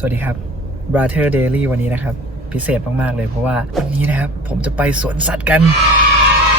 สวัสดีครับ Brother Daily วันนี้นะครับ พิเศษมาก ๆ เลยเพราะว่า วันนี้นะครับ ผมจะไปสวนสัตว์กัน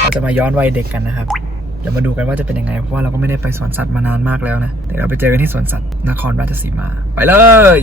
เราจะมาย้อนวัยเด็กกันนะครับ เดี๋ยวมาดูกันว่าจะเป็นยังไง เพราะว่าเราก็ไม่ได้ไปสวนสัตว์มานานมากแล้วนะ เดี๋ยวเราไปเจอกันที่สวนสัตว์นครราชสีมา ไปเลย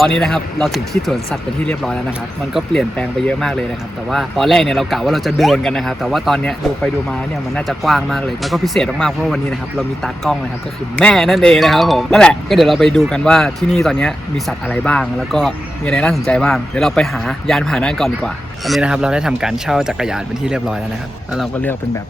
ตอนนี้นะครับเราถึงที่สวนสัตว์เป็นที่เรียบร้อยแล้วนะครับ มันก็เปลี่ยนแปลงไปเยอะมากเลยนะครับ แต่ว่าตอนแรกเนี่ยเรากะว่าเราจะเดินกันนะครับ แต่ว่าตอนนี้ดูไปดูมาเนี่ยมันน่าจะกว้างมากเลย แล้วก็พิเศษมากๆ เพราะว่าวันนี้นะครับเรามีตากล้องนะครับ ก็คือแม่นั่นเองนะครับผม นั่นแหละ ก็เดี๋ยวเราไปดูกันว่าที่นี่ตอนนี้มีสัตว์อะไรบ้าง แล้วก็มีอะไรน่าสนใจบ้าง เดี๋ยวเราไปหายานพาหนะก่อนดีกว่า ตอนนี้นะครับเราได้ทำการเช่าจักรยานเป็นที่เรียบร้อยแล้วนะครับ แล้วเราก็เลือกเป็นแบบ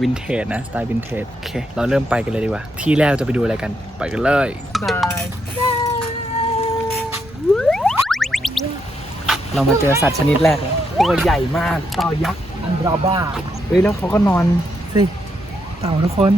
วินเทจนะ สไตล์วินเทจ โอเค เราเริ่มไปกันเลยดีกว่า ที่แรกจะไปดูอะไรกัน ไปกันเลยบาย เรามาเจอสัตว์ชนิดแรกแล้วตัวใหญ่มากเต่ายักษ์อันดราบ้าเฮ้ยแล้วเขาก็นอนสิเต่าทุกคน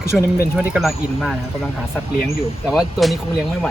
คือช่วงนี้มันเป็นช่วงที่กำลังอินมากนะครับกำลังหาสัตว์เลี้ยงอยู่ แต่ว่าตัวนี้คงเลี้ยงไม่ไหว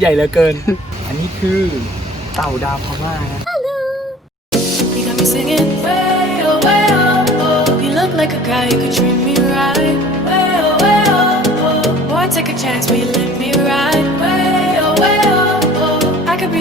ใหญ่เหลือเกิน อันนี้คือเต่าดาวพม่านะ like a guy who could treat me right. Way oh way oh oh. Boy, take a chance, will you let me ride? Way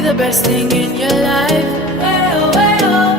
the best thing in your life. Way oh way oh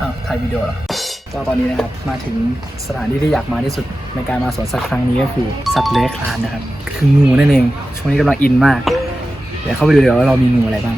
อ้าวถ่ายวิดีโอเหรอ ก็ตอนนี้นะครับ มาถึงสถานที่ที่อยากมาที่สุดในการมาสวนสัตว์ครั้งนี้ก็คือสัตว์เลื้อยคลานนะครับ คืองูนั่นเอง ช่วงนี้กำลังอินมาก เดี๋ยวเข้าไปดูเดี๋ยวว่าเรามีงูอะไรบ้าง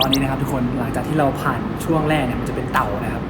ตอนนี้นะครับทุกคน หลังจากที่เราผ่านช่วงแรกเนี่ยมันจะเป็นเต่านะครับ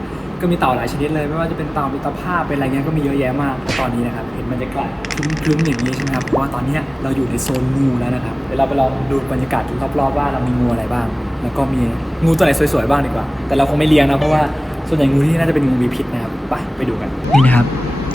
ก็มีเต่าหลายชนิดเลย ไม่ว่าจะเป็นเต่ามีตะภาพเป็นอะไรเงี้ยก็มีเยอะแยะมากตอนนี้นะครับเห็นบรรยากาศคลึ้มๆอย่างนี้ใช่ไหมครับเพราะว่าตอนเนี้ยเราอยู่ในโซนงูแล้วนะครับเดี๋ยวเราไปลองดูบรรยากาศรอบๆว่าเรามีงูอะไรบ้าง แล้วก็มีงูตัวไหนสวยๆบ้างดีกว่า แต่เราคงไม่เลี้ยงนะเพราะว่าส่วนใหญ่งูที่นี่น่าจะเป็นงูมีพิษนะครับไปไปดูกันนี่นะครับ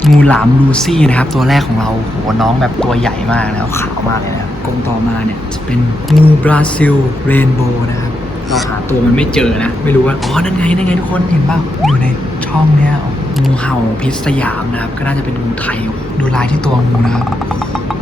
งูหลามลูซี่นะครับ ตัวแรกของเราโหน้องแบบตัวใหญ่มากแล้วขาวมากเลยนะครับกรงต่อมาเนี่ยจะเป็นงูบราซิลเรนโบว์นะครับ เราหาตัวมันไม่เจอนะ ไม่รู้ว่า อ๋อ นั่นไง นั่นไงทุกคนเห็นเปล่าอยู่ในช่องเนี้ยงูเห่าพิษสยามนะครับ ก็น่าจะเป็นงูไทย ดูลายที่ตัวงูนะครับ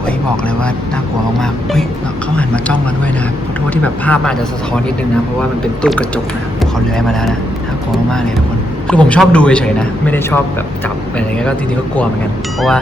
เฮ้ยบอกเลยว่าน่ากลัวมากๆเฮ้ยเขาหันมาจ้องเราด้วยนะครับขอโทษที่แบบภาพมันอาจจะสะท้อนนิดนึงนะ เพราะว่ามันเป็นตู้กระจกนะ เขาเลื้อยมาแล้วนะน่ากลัวมากๆเลยทุกคนคือผมชอบดูเฉยๆนะ ไม่ได้ชอบแบบจับอะไรเงี้ยก็จริงๆก็กลัวเหมือนกัน เพราะว่า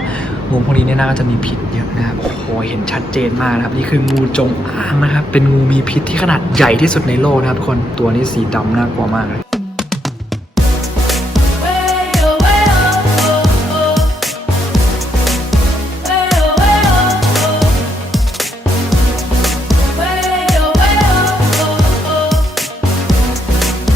งูพวกนี้เนี่ยน่าจะมีพิษเยอะนะครับโอ้โหเห็นชัดเจนมากนะครับ นี่คืองูจงอางนะครับ เป็นงูมีพิษที่ขนาดใหญ่ที่สุดในโลกนะครับทุกคนตัวนี้สีดำน่ากลัวมากเลย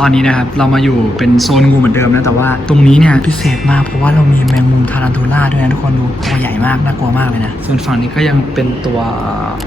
ตอนนี้นะครับเรามาอยู่เป็นโซนงูเหมือนเดิมนะแต่ว่าตรงนี้เนี่ยพิเศษมากเพราะว่าเรามีแมงมุมทารันทูล่าด้วยนะทุกคนดูตัวใหญ่มากน่ากลัวมากเลยนะส่วนฝั่งนี้ก็ยังเป็นตัว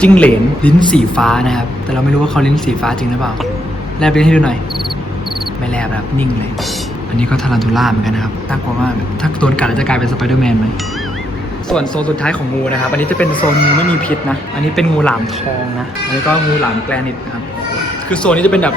จิ้งเหลนลิ้นสีฟ้านะครับแต่เราไม่รู้ว่าเขาลิ้นสีฟ้าจริงหรือเปล่าแลบลิ้นให้ดูหน่อยไม่แลบนะครับนิ่งเลย อันนี้ก็ทารันทูล่าเหมือนกันนะครับน่ากลัวมากถ้าโดนกัดแล้วจะกลายเป็นสไปเดอร์แมนไหมส่วนโซนสุดท้ายของงูนะครับ อันนี้จะเป็นโซนงูไม่มีพิษนะ อันนี้เป็นงูหลามทองนะ อันนี้ก็งูหลามแกรนิตนะครับ คือโซนนี้จะเป็นแบบ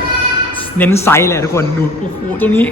เน้นไซส์เลยทุกคนดูโอ้โหตัวนี้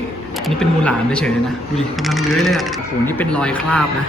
นนี้เป็นงูหลามเฉยๆเลยนะดูดิกำลังเลื้อยเลยอะโอ้โหนี่เป็นรอยคราบนะ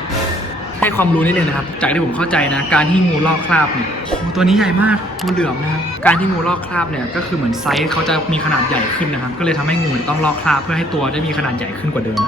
ให้ความรู้นิดนึงนะครับ จากที่ผมเข้าใจนะ การที่งูลอกคราบเนี่ยโอ้ตัวนี้ใหญ่มากงูเหลือมนะครับ การที่งูลอกคราบเนี่ยก็คือเหมือนไซส์เขาจะมีขนาดใหญ่ขึ้นนะครับ ก็เลยทำให้งูต้องลอกคราบเพื่อให้ตัวได้มีขนาดใหญ่ขึ้นกว่าเดิม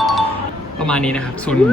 ประมาณนี้นะครับส่วนงู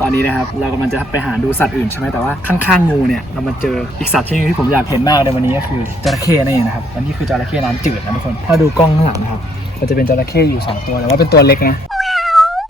ตอนนี้นะครับเรากำลังจะไปหาดูสัตว์อื่นใช่ไหมแต่ว่าข้างๆงูเนี่ยเรามาเจออีกสัตว์ที่ที่ผมอยากเห็นมากในวันนี้ก็คือจระเข้นั่นเองนะครับอันนี้คือจระเข้น้ำจืดนะทุกคน ถ้าดูกล้องข้างหลังนะครับมันจะเป็นจระเข้อยู่สองตัวแต่ว่าเป็นตัวเล็กนะ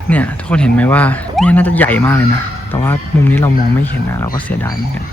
เนี่ยทุกคนเห็นไหมว่าเนี่ยน่าจะใหญ่มากเลยนะ แต่ว่ามุมนี้เรามองไม่เห็นนะเราก็เสียดายเหมือนกัน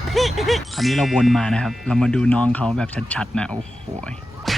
อันนี้เราวนมานะครับ เรามาดูน้องเขาแบบชัดๆนะโอ้โห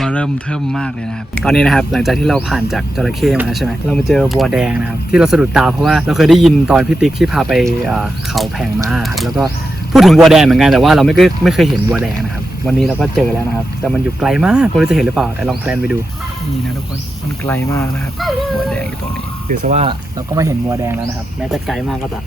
มาเริ่มเทิมมากเลยนะครับ ตอนนี้นะครับหลังจากที่เราผ่านจากจระเข้มาแล้วใช่ไหมเรามาเจอบัวแดงนะครับ ที่เราสะดุดตาเพราะว่าเราเคยได้ยินตอนพี่ติ๊กที่พาไปเอ่อเขาแผงม้าครับแล้วก็พูดถึงบัวแดงเหมือนกันแต่ว่าเราไม่เคยไม่เคยเห็นบัวแดงนะครับ วันนี้เราก็เจอแล้วนะครับ แต่มันอยู่ไกลมากไม่รู้จะเห็นหรือเปล่าแต่ลองแพลนไปดูนี่นะทุกคนมันไกลมากนะครับบัวแดงอยู่ตรงนี้คือซะว่าเราก็มาเห็นบัวแดงแล้วนะครับ แม้จะไกลมากก็ตาม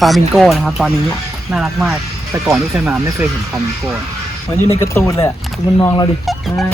ฟามิงโก้นะครับ ตอนนี้น่ารักมาก แต่ก่อนที่เคยมาไม่เคยเห็นฟามิงโก้เหมันอยู่ในการ์ตูนเลยอะคือมันมองเราดิไม่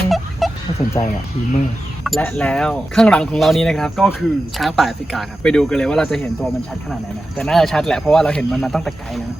ไม่สนใจอะอีเมอร์และแล้วข้างหลังของเรานี้นะครับ ก็คือช้างป่าแอฟริกาครับ ไปดูกันเลยว่าเราจะเห็นตัวมันชัดขนาดไหนนะแต่น่าจะชัดแหละ เพราะว่าเราเห็นมันมาตั้งแต่ไกลแล้วนะ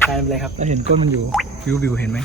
แพนเป็นไรครับเราเห็นก้นมันอยู่วิววิวเห็นไหม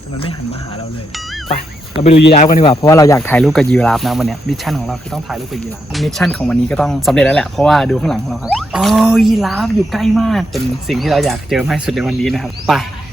แต่มันไม่หันมาหาเราเลย ไป เราไปดูยีราฟกันดีกว่าเพราะว่าเราอยากถ่ายรูปกับยีราฟนะวันเนี้ยมิชชั่นของเราคือต้องถ่ายรูปกับยีราฟมิชชั่นของวันนี้ก็ต้องสำเร็จแล้วแหละเพราะว่าดูข้างหลังของเราครับอ๋อยีราฟอยู่ใกล้มากเป็นสิ่งที่เราอยากเจอมากที่สุดในวันนี้นะครับไป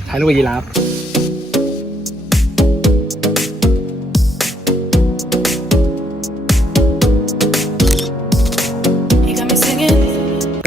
ถ่ายรูปกับยีราฟ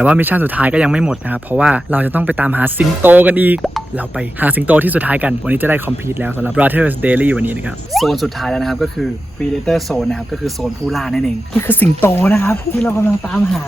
แต่ว่ามิชชั่นสุดท้ายก็ยังไม่หมดนะครับ เพราะว่าเราจะต้องไปตามหาสิงโตกันอีก เราไปหาสิงโตที่สุดท้ายกัน วันนี้จะได้คอมพลีทแล้วสำหรับ Brothers Daily วันนี้นะครับ โซนสุดท้ายแล้วนะครับ ก็คือ Predator Zone นะครับ ก็คือโซนผู้ล่านั่นเองนี่คือสิงโตนะครับที่เรากำลังตามหา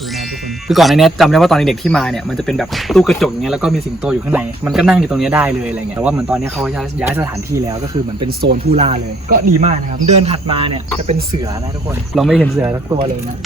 ดูนะทุกคน คือก่อนในนี้จำได้ว่าตอนเด็กที่มาเนี่ยมันจะเป็นแบบตู้กระจกเงี้ยแล้วก็มีสิงโตอยู่ข้างใน มันก็นั่งอยู่ตรงนี้ได้เลยอะไรเงี้ย แต่ว่าเหมือนตอนนี้เขาย้ายย้ายสถานที่แล้วก็คือเหมือนเป็นโซนผู้ล่าเลย ก็ดีมากนะครับ เดินถัดมาเนี่ยจะเป็นเสือนะทุกคน เราไม่เห็นเสือสักตัวเลยนะ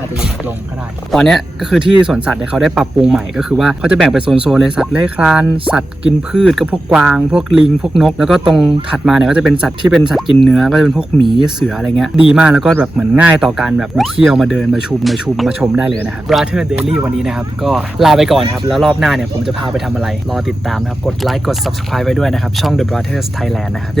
อาจจะลงก็ได้ ตอนนี้ก็คือที่สวนสัตว์เนี่ยเขาได้ปรับปรุงใหม่ก็คือว่าเขาจะแบ่งเป็นโซนๆเลยสัตว์เลื้อยคลานสัตว์กินพืชก็พวกกวาง พวกลิง พวกนก แล้วก็ตรงถัดมาเนี่ยก็จะเป็นสัตว์ที่เป็นสัตว์กินเนื้อก็จะเป็นพวกหมีเสืออะไรเงี้ยดีมากแล้วก็แบบเหมือนง่ายต่อการแบบมาเที่ยวมาเดินมาชุมมาชุมมาชมได้เลยนะครับ Brother Daily วันนี้นะครับก็ลาไปก่อนครับแล้วรอบหน้าเนี่ยผมจะพาไปทำอะไรรอติดตามนะครับกดไลค์กด subscribe ไว้ด้วยนะครับช่อง The Brothers Thailand นะครับอย่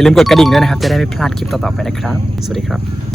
าลืมกดกระดิ่งด้วยนะครับจะได้ไม่พลาดคลิปต่อๆไปนะครับ สวัสดีครับ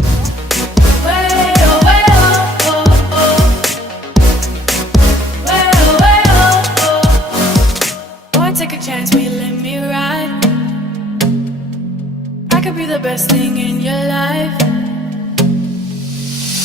chance, will you let me ride? I could be the best thing in your life.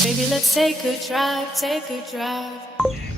Baby, let's take a drive, take a drive.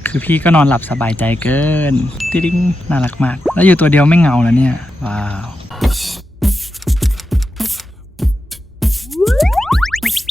คือพี่ก็นอนหลับสบายใจเกิน ติ๊งน่ารักมาก แล้วอยู่ตัวเดียวไม่เหงาแล้วเนี่ย ว้าว